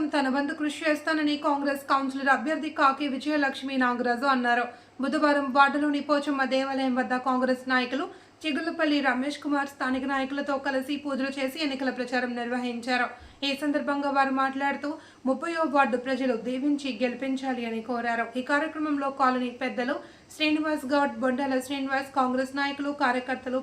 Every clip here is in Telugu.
కోసం తన వంతు కృషి చేస్తానని కాంగ్రెస్ కౌన్సిలర్ అభ్యర్థి కాకి విజయలక్ష్మి నాగరాజు అన్నారు. బుధవారం వార్డులోని పోచమ్మ దేవాలయం వద్ద కాంగ్రెస్ నాయకులు చిగులపల్లి రమేష్ కుమార్ స్థానిక నాయకులతో కలిసి పూజలు చేసి ఎన్నికల ప్రచారం నిర్వహించారు. ఈ సందర్భంగా వారు మాట్లాడుతూ ముప్పయో వార్డు ప్రజలు దీవించి గెలిపించాలి అని కోరారు. ఈ కార్యక్రమంలో కాలనీ పెద్దలు శ్రీనివాస్ గౌడ్ బొండాల శ్రీనివాస్ కాంగ్రెస్ నాయకులు కార్యకర్తలు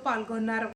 పాల్గొన్నారు.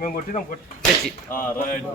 మేము కొట్టినాం కొట్టి రైట్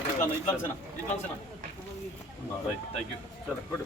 ఇట్లా ఇట్లా ఇట్లా రైట్ థ్యాంక్ యూ సరే గుడ్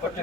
కొట్టి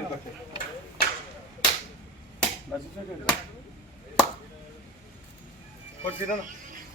కొట్టిదా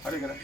అడిగరా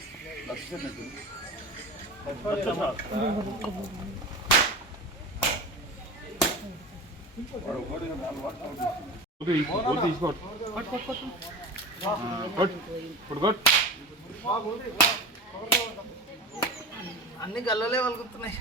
అన్ని గల్లలే వలుగుతున్నాయి.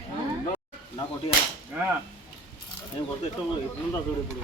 నాకు ఒకటి నేను ఎట్లా ఎట్లుందా చూడు ఇప్పుడు.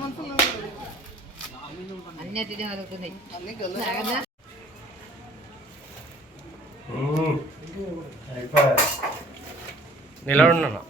మనుషులు అన్నిటినీ వలుగుతున్నాయి. అన్ని నిలబడున్నా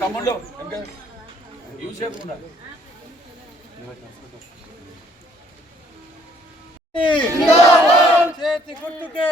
తమ్ముళ్ళు యూజ్ చేయకుండా చేతి గుర్తుకే.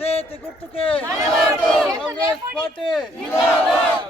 చేతి గుర్తుకే. కాంగ్రెస్ పార్టీ.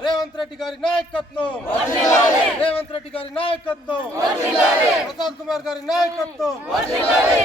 రేవంత్ రెడ్డి గారి నాయకత్వం. రేవంత్ రెడ్డి గారి నాయకత్వం. ప్రసాద్ కుమార్ గారి నాయకత్వం.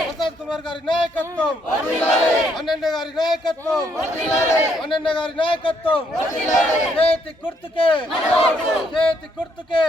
ప్రసాద్ కుమార్ గారి నాయకత్వం. అన్నన్న గారి నాయకత్వం. అన్నన్న గారి నాయకత్వం. చేతి గుర్తుకే. చేతి గుర్తుకే.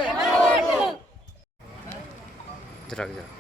జరా జరా.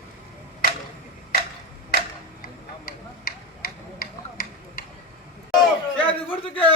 చేతి గుర్తుకే.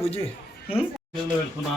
బుజ్జి. పెడుతున్నా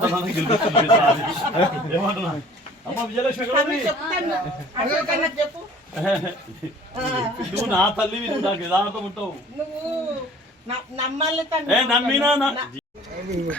ఎట్లా గెలుపుతుంది ఏమంటున్నా అమ్మ విజయలక్ష్మి? నువ్వు నా తల్లి నువ్వు నాకు యథార్థం ఉంటావు? నమ్మాలి ఏ నమ్మినా నా-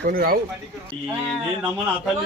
కొన్ని రావు ఈ నేను నమ్మ నా తల్లి?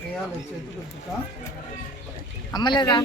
వేయాలి చేతి గుర్తుకా అమ్మలేదా?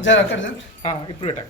జర అక్కడ జర. ఇప్పుడు పెట్ట.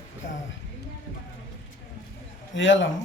వేయాలమ్మ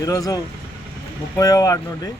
ఈరోజు ముప్పయో వార్డు నుండి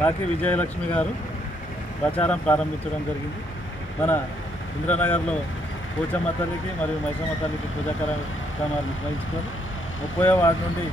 కాకి విజయలక్ష్మి గారు ప్రచారం ప్రారంభించడం జరిగింది. మన ఇంద్రనగర్లో పోచమ్మ తల్లికి మరియు మైసమ్మ తల్లికి పూజా కార్యక్రమాలు నిర్వహించుకొని ముప్పయో వార్డు నుండి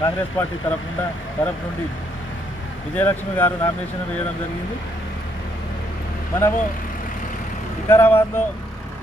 కాంగ్రెస్ పార్టీ తరఫున తరఫు నుండి విజయలక్ష్మి గారు నామినేషన్ వేయడం జరిగింది. మనము వికారాబాద్లో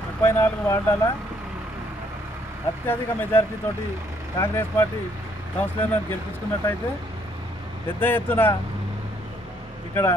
ముప్పై నాలుగు వార్డాల అత్యధిక మెజారిటీ తోటి కాంగ్రెస్ పార్టీ కౌన్సిలర్లను గెలిపించుకున్నట్టయితే పెద్ద ఎత్తున ఇక్కడ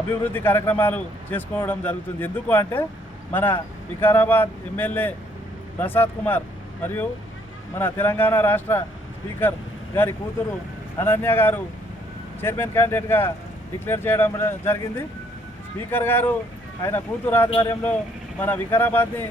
అభివృద్ధి కార్యక్రమాలు చేసుకోవడం జరుగుతుంది. ఎందుకు అంటే మన వికారాబాద్ ఎమ్మెల్యే ప్రసాద్ కుమార్ మరియు మన తెలంగాణ రాష్ట్ర స్పీకర్ గారి కూతురు అనన్య గారు చైర్మన్ క్యాండిడేట్గా డిక్లేర్ చేయడం జరిగింది. స్పీకర్ గారు ఆయన కూతురు ఆధ్వర్యంలో మన వికారాబాద్ని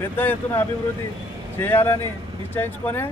పెద్ద ఎత్తున అభివృద్ధి చేయాలని నిశ్చయించుకొని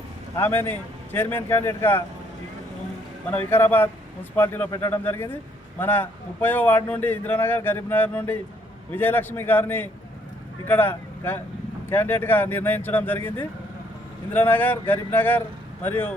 ఆమెని చైర్మన్ క్యాండిడేట్గా మన వికారాబాద్ మున్సిపాలిటీలో పెట్టడం జరిగింది. మన ముప్పయో వార్డు నుండి ఇందిరానగర్ గరీబ్ నగర్ నుండి విజయలక్ష్మి గారిని ఇక్కడ క్యాండిడేట్గా నిర్ణయించడం జరిగింది. ఇందిరానగర్ గరీబ్ నగర్ మరియు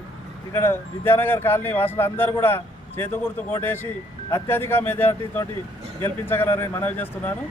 ఇక్కడ విద్యానగర్ కాలనీ వాసులు అందరూ కూడా చేతుగుర్తు కోటేసి అత్యధిక మెజారిటీతోటి గెలిపించగలరని మనవి చేస్తున్నాను.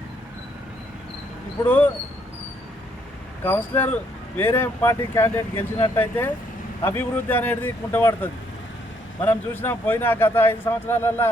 ఇప్పుడు కౌన్సిలర్ వేరే పార్టీ క్యాండిడేట్ గెలిచినట్టయితే అభివృద్ధి అనేది కుంటపడుతుంది. మనం చూసినాం పోయిన గత ఐదు సంవత్సరాలల్లో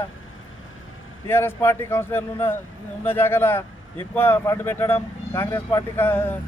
టీఆర్ఎస్ పార్టీ కౌన్సిలర్లు ఉన్న ఉన్న జాగాల ఎక్కువ ఫండ్ పెట్టడం కాంగ్రెస్ పార్టీ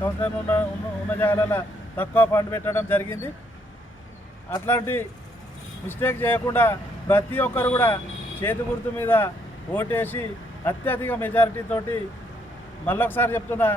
కౌన్సిలర్లు ఉన్న ఉన్న- ఉన్న జాగాల తక్కువ ఫండ్ పెట్టడం జరిగింది. అట్లాంటి మిస్టేక్ చేయకుండా ప్రతి ఒక్కరు కూడా చేతి గుర్తు మీద ఓటేసి అత్యధిక మెజారిటీతోటి మళ్ళొకసారి చెప్తున్నా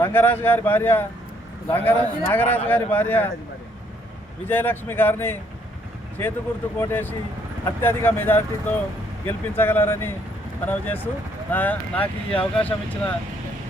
రంగరాజు గారి భార్య రంగరాజు నాగరాజు గారి భార్య విజయలక్ష్మి గారిని చేతు గుర్తు కోటేసి అత్యధిక మెజారిటీతో గెలిపించగలరని మనవి చేస్తూ నా నాకు ఈ అవకాశం ఇచ్చిన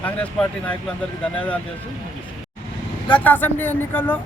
కాంగ్రెస్ పార్టీ నాయకులందరికీ ధన్యవాదాలు చేస్తూ. గత అసెంబ్లీ ఎన్నికల్లో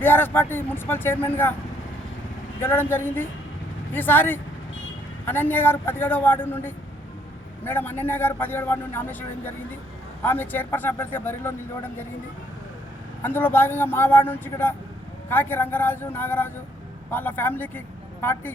బీఆర్ఎస్ పార్టీ మున్సిపల్ చైర్మన్గా గెలవడం జరిగింది. ఈసారి అనన్య గారు పదిహేడవ వార్డు నుండి మేడం అనన్య గారు పదిహేడు వార్డు నుండి నామినేషన్ వేయడం జరిగింది. ఆమె చైర్పర్సన్ అభ్యర్థిగా బరిలో నిలవడం జరిగింది. అందులో భాగంగా మా వార్డు నుంచి కూడా కాకి రంగరాజు నాగరాజు వాళ్ళ ఫ్యామిలీకి పార్టీ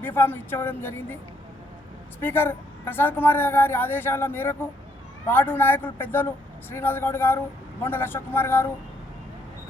బీఫామ్ ఇచ్చవడం జరిగింది. స్పీకర్ ప్రసాద్ కుమార్ గారి ఆదేశాల మేరకు వార్డు నాయకులు పెద్దలు శ్రీనివాస్ గౌడ్ గారు బొండల అశోక్ కుమార్ గారు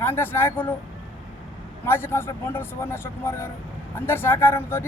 కాంగ్రెస్ నాయకులు మాజీ కౌన్సిలర్ బొండల సువర్ణ అశోక్ కుమార్ గారు అందరి సహకారంతో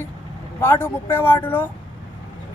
వార్డు ముప్పై వార్డులో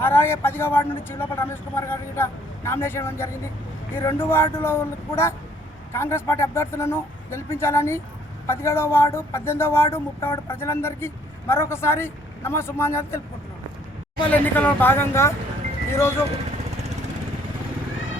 అలాగే పదిగా వార్డు నుండి చిల్లపల్లి రమేష్ కుమార్ గారు కూడా నామినేషన్ ఇవ్వడం జరిగింది. ఈ రెండు వార్డులో కూడా కాంగ్రెస్ పార్టీ అభ్యర్థులను గెలిపించాలని పదిహేడవ వార్డు పద్దెనిమిదో వార్డు ముప్పై వార్డు ప్రజలందరికీ మరొకసారి నమస్సుమాన్యాలు తెలుపుకుంటున్నాను మున్సిపల్ ఎన్నికల్లో భాగంగా ఈరోజు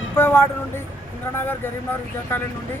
ముప్పై వార్డు నుండి ఇంద్రనగర్ గరీంనగర్ విజయకాలయం నుండి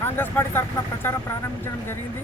కాంగ్రెస్ పార్టీ తరఫున ప్రచారం ప్రారంభించడం జరిగింది.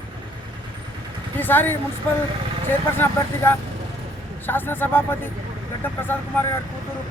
ఈసారి మున్సిపల్ చైర్పర్సన్ అభ్యర్థిగా శాసనసభాపతి గడ్డం ప్రసాద్ కుమార్ గారి కూతురు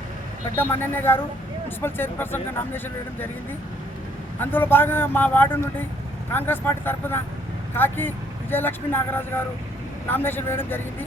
గడ్డం అన్నయ్య గారు మున్సిపల్ చైర్పర్సన్గా నామినేషన్ వేయడం జరిగింది. అందులో భాగంగా మా వార్డు నుండి కాంగ్రెస్ పార్టీ తరఫున కాకి విజయలక్ష్మి నాగరాజు గారు నామినేషన్ వేయడం జరిగింది.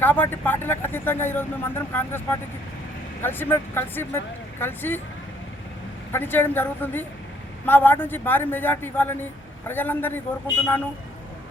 కాబట్టి పార్టీలకు అతీతంగా ఈరోజు మేమందరం కాంగ్రెస్ పార్టీకి కలిసి కలిసి కలిసి పనిచేయడం జరుగుతుంది. మా వార్డు నుంచి భారీ మెజార్టీ ఇవ్వాలని ప్రజలందరినీ కోరుకుంటున్నాను.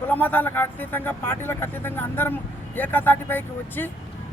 కుల మతాలకు అతీతంగా పార్టీలకు అతీతంగా అందరం ఏకతాటిపైకి వచ్చి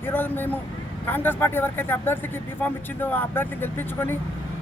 ఈరోజు మేము కాంగ్రెస్ పార్టీ ఎవరికైతే అభ్యర్థికి బీఫామ్ ఇచ్చిందో ఆ అభ్యర్థిని గెలిపించుకొని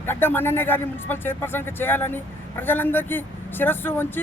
గడ్డ మన్నయ్య గారిని మున్సిపల్ చైర్పర్సన్గా చేయాలని ప్రజలందరికీ శిరస్సు ఉంచి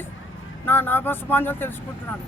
నా నామసుమాన్యాలు తెలుసుకుంటున్నాను.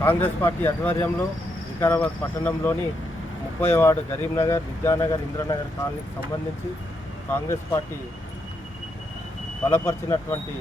కాంగ్రెస్ పార్టీ ఆధ్వర్యంలో వికారాబాద్ పట్టణంలోని ముప్పై వార్డు గరీంనగర్ విద్యానగర్ ఇంద్రనగర్ కాలనీకి సంబంధించి కాంగ్రెస్ పార్టీ బలపరిచినటువంటి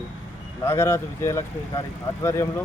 నాగరాజు విజయలక్ష్మి గారి ఆధ్వర్యంలో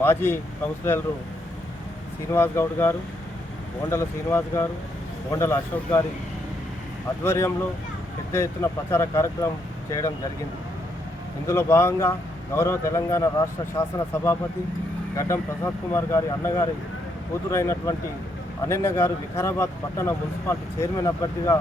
మాజీ కౌన్సిలర్లు శ్రీనివాస్ గౌడ్ గారు బోండల శ్రీనివాస్ గారు బోండల అశోక్ గారి ఆధ్వర్యంలో పెద్ద ఎత్తున ప్రచార కార్యక్రమం చేయడం జరిగింది. ఇందులో భాగంగా గౌరవ తెలంగాణ రాష్ట్ర శాసన సభాపతి గడ్డం ప్రసాద్ కుమార్ గారి అన్నగారి కూతురైనటువంటి అనన్య గారు వికారాబాద్ పట్టణ మున్సిపాలిటీ చైర్మన్ అభ్యర్థిగా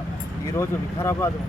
ఈరోజు వికారాబాద్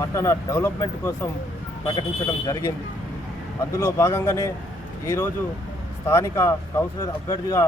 పట్టణ డెవలప్మెంట్ కోసం ప్రకటించడం జరిగింది. అందులో భాగంగానే ఈరోజు స్థానిక కౌన్సిలర్ అభ్యర్థిగా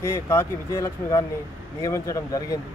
కే కాకి విజయలక్ష్మి గారిని నియమించడం జరిగింది.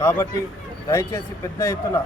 కాబట్టి దయచేసి పెద్ద ఎత్తున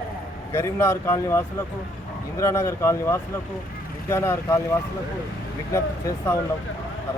గరీంనగర్ కాలనీ వాసులకు ఇందిరానగర్ కాలనీ వాసులకు విద్యానగర్ కాలనీ వాసులకు విజ్ఞప్తి చేస్తూ ఉన్నాం.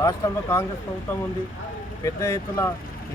రాష్ట్రంలో కాంగ్రెస్ ప్రభుత్వం ఉంది. పెద్ద ఎత్తున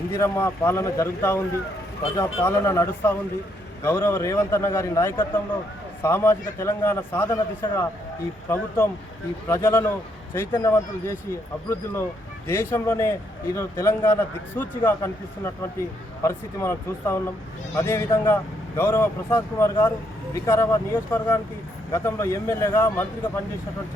ఇందిరమ్మ పాలన జరుగుతూ ఉంది. ప్రజా పాలన నడుస్తూ ఉంది. గౌరవ రేవంత్ అన్న గారి నాయకత్వంలో సామాజిక తెలంగాణ సాధన దిశగా ఈ ప్రభుత్వం ఈ ప్రజలను చైతన్యవంతులు చేసి అభివృద్ధిలో దేశంలోనే ఈరోజు తెలంగాణ దిక్సూచిగా కనిపిస్తున్నటువంటి పరిస్థితి మనం చూస్తూ ఉన్నాం. అదేవిధంగా గౌరవ ప్రసాద్ కుమార్ గారు వికారాబాద్ నియోజకవర్గానికి గతంలో ఎమ్మెల్యేగా మంత్రిగా పనిచేసినటువంటి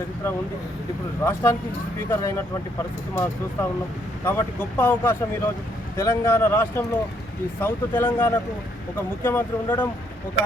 చరిత్ర ఉంది. ఇప్పుడు రాష్ట్రానికి స్పీకర్ అయినటువంటి పరిస్థితి మనం చూస్తూ ఉన్నాం. కాబట్టి గొప్ప అవకాశం ఈరోజు తెలంగాణ రాష్ట్రంలో. ఈ సౌత్ తెలంగాణకు ఒక ముఖ్యమంత్రి ఉండడం ఒక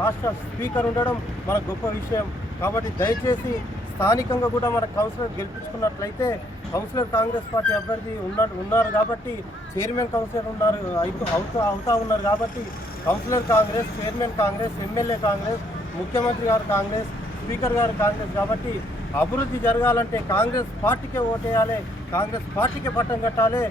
రాష్ట్ర స్పీకర్ ఉండడం మన గొప్ప విషయం. కాబట్టి దయచేసి స్థానికంగా కూడా మన కౌన్సిలర్ గెలిపించుకున్నట్లయితే కౌన్సిలర్ కాంగ్రెస్ పార్టీ అభ్యర్థి ఉన్న ఉన్నారు కాబట్టి చైర్మన్ కౌన్సిలర్ ఉన్నారు అయితూ అవుతా అవుతా ఉన్నారు కాబట్టి councillor Congress chairman Congress MLA Congress ముఖ్యమంత్రి గారు కాంగ్రెస్ స్పీకర్ గారు కాంగ్రెస్ కాబట్టి అభివృద్ధి జరగాలంటే కాంగ్రెస్ పార్టీకే ఓటేయాలి కాంగ్రెస్ పార్టీకే పట్టం కట్టాలి.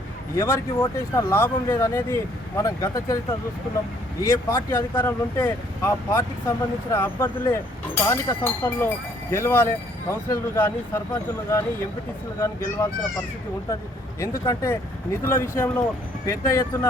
ఎవరికి ఓటేసినా లాభం లేదనేది మనం గత చరిత్ర చూసుకున్నాం. ఏ పార్టీ అధికారంలో ఉంటే ఆ పార్టీకి సంబంధించిన అభ్యర్థులే స్థానిక సంస్థల్లో గెలవాలి. కౌన్సిలర్లు కానీ సర్పంచులు కానీ ఎంపీటీసీలు కానీ గెలవాల్సిన పరిస్థితి ఉంటుంది. ఎందుకంటే నిధుల విషయంలో పెద్ద ఎత్తున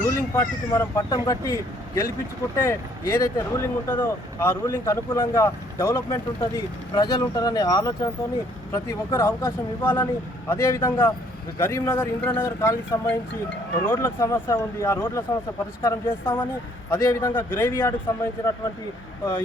రూలింగ్ పార్టీకి మనం పట్టం కట్టి గెలిపించుకుంటే ఏదైతే రూలింగ్ ఉంటుందో ఆ రూలింగ్కి అనుకూలంగా డెవలప్మెంట్ ఉంటుంది ప్రజలు ఉంటారనే ఆలోచనతో ప్రతి ఒక్కరు అవకాశం ఇవ్వాలని అదేవిధంగా కరీంనగర్ ఇంద్రనగర్ కాలనీకి సంబంధించి రోడ్లకు సమస్య ఉంది. ఆ రోడ్ల సమస్య పరిష్కారం చేస్తామని అదేవిధంగా గ్రేవీ యార్డ్కి సంబంధించినటువంటి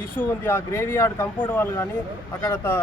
ఇష్యూ ఉంది. ఆ గ్రేవీ యార్డ్ కంపౌండ్ వాళ్ళు కానీ అక్కడ త-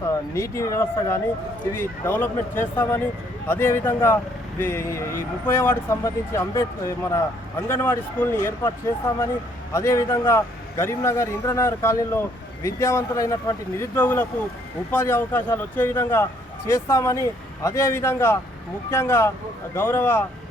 స- నీటి వ్యవస్థ కానీ ఇవి డెవలప్మెంట్ చేస్తామని అదేవిధంగా ఈ ముప్పై వార్డుకు సంబంధించి అంబేద్కర్ మన అంగన్వాడీ స్కూల్ని ఏర్పాటు చేస్తామని అదేవిధంగా కరీంనగర్ ఇంద్రనగర్ కాలనీలో విద్యావంతులైనటువంటి నిరుద్యోగులకు ఉపాధి అవకాశాలు వచ్చే విధంగా చేస్తామని అదేవిధంగా ముఖ్యంగా గౌరవ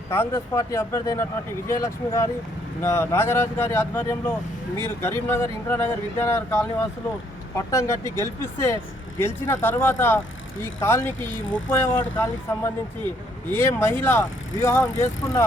కాంగ్రెస్ పార్టీ అభ్యర్థి అయినటువంటి విజయలక్ష్మి గారి నా- నాగరాజు గారి ఆధ్వర్యంలో మీరు కరీంనగర్ ఇంద్రానగర్ విద్యానగర్ కాలనీ వాసులు పట్టం కట్టి గెలిపిస్తే గెలిచిన తర్వాత ఈ కాలనీకి ఈ ముప్పై వార్డు కాలనీకి సంబంధించి ఏ మహిళ వివాహం చేసుకున్న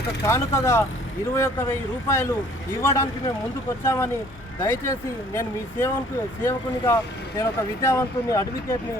ఒక కానుకగా ఇరవై ఒక్క వెయ్యి రూపాయలు ఇవ్వడానికి మేము ముందుకు వచ్చామని దయచేసి నేను మీ సేవకు సేవకునిగా నేను ఒక విద్యావంతుని అడ్వకేట్ని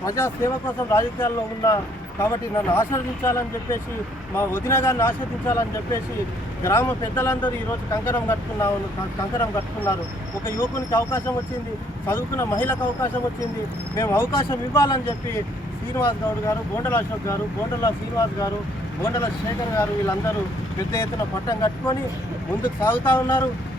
ప్రజా సేవ కోసం రాజకీయాల్లో ఉన్నా కాబట్టి నన్ను ఆశీర్వదించాలని చెప్పేసి మా వదిన గారిని ఆశీర్వదించాలని చెప్పేసి గ్రామ పెద్దలందరూ ఈరోజు కంకణం కట్టుకున్నారు కంకణం కట్టుకున్నారు. ఒక యువకునికి అవకాశం వచ్చింది చదువుకున్న మహిళకు అవకాశం వచ్చింది. మేము అవకాశం ఇవ్వాలని చెప్పి శ్రీనివాస్ గౌడ్ గారు గోండల అశోక్ గారు గోండల శ్రీనివాస్ గారు గోండల శేఖర్ గారు వీళ్ళందరూ పెద్ద ఎత్తున పట్టం కట్టుకొని ముందుకు సాగుతూ ఉన్నారు.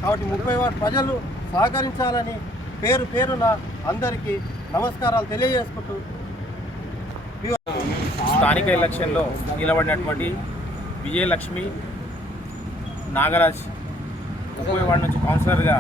కాబట్టి ముప్పై ప్రజలు సహకరించాలని పేరు పేరున అందరికీ నమస్కారాలు తెలియజేసుకుంటూ స్థానిక ఎలక్షన్లో నిలబడినటువంటి విజయలక్ష్మి నాగరాజ్ ముప్పై వార్డు నుంచి కౌన్సిలర్గా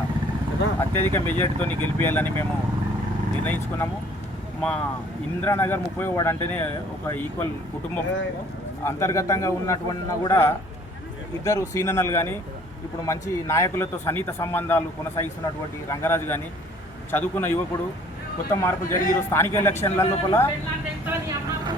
అత్యధిక మెజార్టీతో గెలిపేయాలని మేము నిర్ణయించుకున్నాము. మా ఇంద్రానగర్ ముప్పై వార్డు అంటేనే ఒక ఈక్వల్ కుటుంబం. అంతర్గతంగా ఉన్నటువంటి కూడా ఇద్దరు సీనన్నలు కానీ ఇప్పుడు మంచి నాయకులతో సన్నిహిత సంబంధాలు కొనసాగిస్తున్నటువంటి రంగరాజు కానీ చదువుకున్న యువకుడు కొత్త మార్పులు జరిగి స్థానిక ఎలక్షన్ల లోపల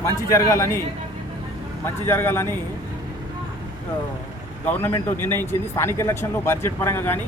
మంచి జరగాలని మంచి జరగాలని గవర్నమెంట్ నిర్ణయించింది. స్థానిక ఎలక్షన్లో బడ్జెట్ పరంగా కానీ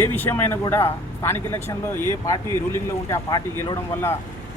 ఏ విషయమైనా కూడా స్థానిక ఎలక్షన్లో ఏ పార్టీ రూలింగ్లో ఉంటే ఆ పార్టీ గెలవడం వల్ల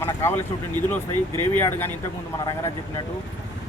మనకు కావలసినటువంటి నిధులు వస్తాయి. గ్రేవీ యార్డ్ కానీ ఇంతకుముందు మన రంగరాజు చెప్పినట్టు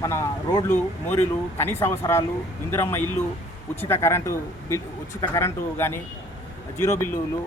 మన రోడ్లు మోరీలు కనీస అవసరాలు ఇందిరమ్మ ఇల్లు ఉచిత కరెంటు బిల్ ఉచిత కరెంటు కానీ జీరో బిల్లులు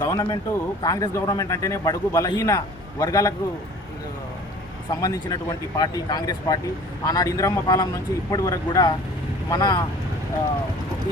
గవర్నమెంటు కాంగ్రెస్ గవర్నమెంట్ అంటేనే బడుగు బలహీన వర్గాలకు సంబంధించినటువంటి పార్టీ కాంగ్రెస్ పార్టీ ఆనాడు ఇందిరమ్మ పాలన నుంచి ఇప్పటి వరకు కూడా మన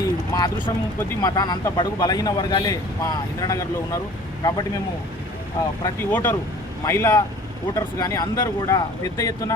ఈ మా అదృష్టం కొద్దీ మా తాను అంత బడుగు బలహీన వర్గాలే మా ఇంద్రనగర్లో ఉన్నారు. కాబట్టి మేము ప్రతి ఓటరు మహిళా ఓటర్స్ కానీ అందరూ కూడా పెద్ద ఎత్తున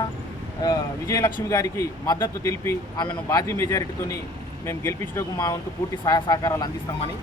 విజయలక్ష్మి గారికి మద్దతు తెలిపి ఆమెను భారీ మెజారిటీతోని మేము గెలిపించడానికి మా వంతు పూర్తి సహాయ సహకారాలు అందిస్తామని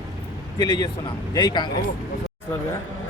తెలియజేస్తున్నాను. జై కాంగ్రెస్.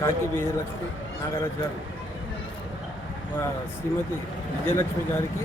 కాకి విజయలక్ష్మి నాగరాజు గారు. శ్రీమతి విజయలక్ష్మి గారికి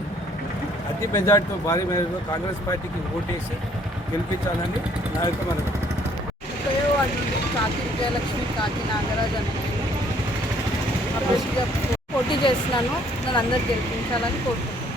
అతి మెజార్టీతో భారీ మేరకు కాంగ్రెస్ పార్టీకి ఓటేసి గెలిపించాలని నా యొక్క మనవి నుండి కాకి విజయలక్ష్మి కాకి నాగరాజ్ అని పోటీ చేస్తున్నాను. నన్ను అందరు గెలిపించాలని కోరుకుంటున్నాను.